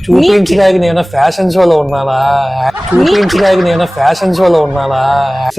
చూపించడానికి నేను ఫ్యాషన్ షోలో ఉన్నానా? చూపించడానికి నేను ఫ్యాషన్ షోలో ఉన్నానా?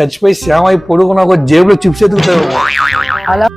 చచ్చిపోయి శ్యామ పొడుగు నాకు జేబులో చిప్స్ ఎదుగుతావు అలా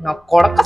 నా కొడక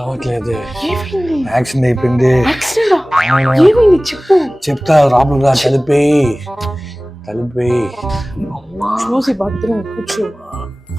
అవ్వట్లేదు. యాక్సిడెంట్ అయిపోయింది. యాక్సిడెంట్? ఏమైంది? చెప్పు. చెప్తా కలిపేయి చూసి భద్రం కూర్చో.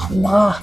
అమ్మా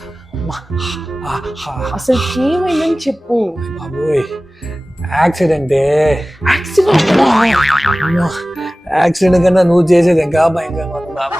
అసలు ఏమైందని చెప్పు. బాబోయ్ యాక్సిడెంటే. యాక్సిడెంట్? యాక్సిడెంట్ కన్నా నువ్వు చేసేది ఇంకా భయంకరంగా.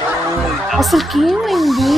అసలు ఏమైంది?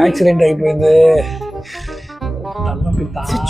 యాక్సిడెంట్ అయిపోయింది.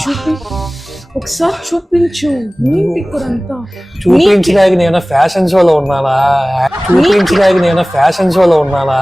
చూపి ఒకసారి చూపించు. ఇక్కడంతా? చూపించడానికి నేను ఫ్యాషన్ షోలో ఉన్నానా? చూపించడానికి నేను ఫ్యాషన్ షోలో ఉన్నానా?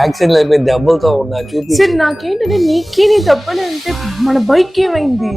యాక్సిడెంట్ అయిపోయి దెబ్బలతో ఉన్నా చూపి సరే నాకేంటంటే నీకే నీ తప్పని అంటే మన బైక్ ఏమైంది?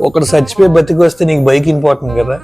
ఒకడు చచ్చిపోయి బతికి వస్తే నీకు బైక్ ఇంపార్టెంట్ కదా?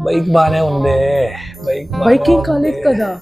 బైక్ బానే ఉంది. బైక్ బైక్ ఏం. కాలేదు కదా.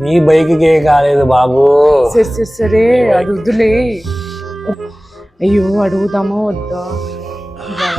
నీ బైక్ కే కాలేదు బాబు. సరే సరే అది వద్దులే. అయ్యో అడుగుదామా వద్దా?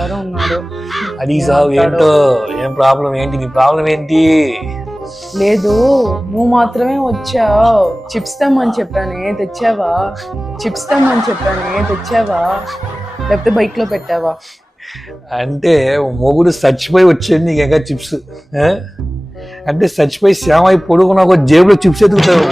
ఎవరో ఉన్నాడు. అడిగి సాగు ఏంటో? ఏం ప్రాబ్లం ఏంటి? నీ ప్రాబ్లం ఏంటి? లేదు నువ్వు మాత్రమే వచ్చావు. చిప్స్ తెమ్మని చెప్పానే తెచ్చావా? చిప్స్ తెమ్మని చెప్పానే తెచ్చావా? లేకపోతే బైక్లో పెట్టావా? అంటే మొగుడు చచ్చిపోయి వచ్చేది నీకు ఇంకా చిప్స్ అంటే చచ్చిపోయి శ్యామ పొడుగు నాకు జేబులో చిప్స్ ఎదుగుతావు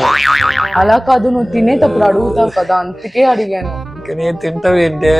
అలా కాదు నువ్వు తినేటప్పుడు అడుగుతావు కదా అందుకే అడిగాను. ఇంకా నేను తింటావు ఏంటే?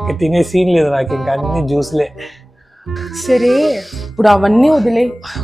ఇంకా తినే సీన్ లేదు నాకు ఇంకా అన్ని జ్యూస్లే సరే ఇప్పుడు అవన్నీ వదిలే.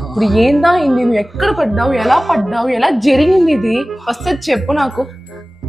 ఇప్పుడు ఏందా అయింది? నువ్వు ఎక్కడ పడ్డావు? ఎలా పడ్డావు? ఎలా జరిగింది ఇది? ఫస్ట్ చెప్పు నాకు.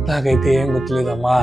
నాకైతే ఏం గుర్తులేదమ్మా.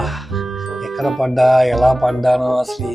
ఎక్కడ పడ్డా ఎలా పడ్డానో అసలు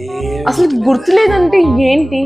అసలు గుర్తులేదంటే ఏంటి?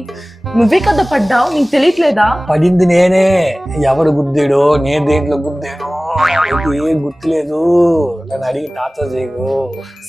నువ్వే కదా పడ్డావు నీకు తెలియట్లేదా? పడింది నేనే. ఎవరు గుద్దాడో నేను దేంట్లో గుద్దానో ఏం గుర్తులేదు. నన్ను అడిగి టార్చర్ చేయకు.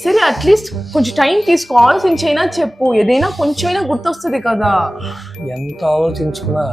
సరే అట్లీస్ట్ కొంచెం టైం తీసుకో ఆలోచించైనా చెప్పు. ఏదైనా కొంచెమైనా గుర్తొస్తుంది కదా. ఎంత ఆలోచించుకున్నా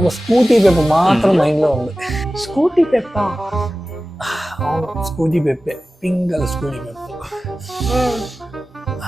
ఒక స్కూటీ పేపర్ మాత్రం మైండ్లో ఉంది. స్కూటీ పెప్ప స్కూటీ పెప్పే పింక్ కలర్ స్కూటీ పెప్ప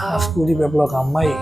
ఆ స్కూటీ పేపర్లో ఒక అమ్మాయి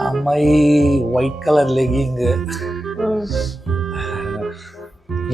ఆ అమ్మాయి white colour legging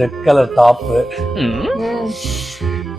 red colour top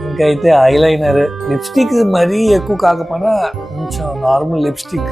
ఇంకైతే ఐలైనర్ లిప్స్టిక్ మరీ ఎక్కువ కాకపోయినా కొంచెం నార్మల్ లిప్స్టిక్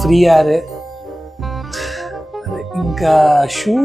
ఫ్రీ ఆర్ ఇంకా షూ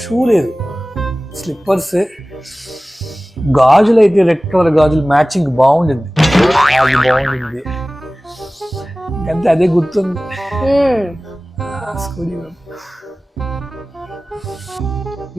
షూ లేదు స్లిప్పర్స్. గాజులు అయితే రెడ్ కలర్ గాజులు మ్యాచింగ్ బాగుండింది. గాజు బాగుండింది. అంతే అదే గుర్తుంది.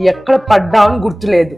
ఎక్కడ పడ్డావని గుర్తులేదు.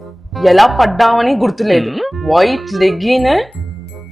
ఎలా పడ్డావని గుర్తులేదు. వైట్ లెగిన్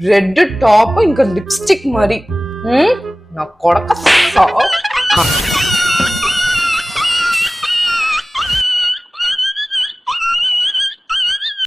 రెడ్ టాప్ ఇంకా లిప్స్టిక్ మరి. హ్మ్? నా కొడక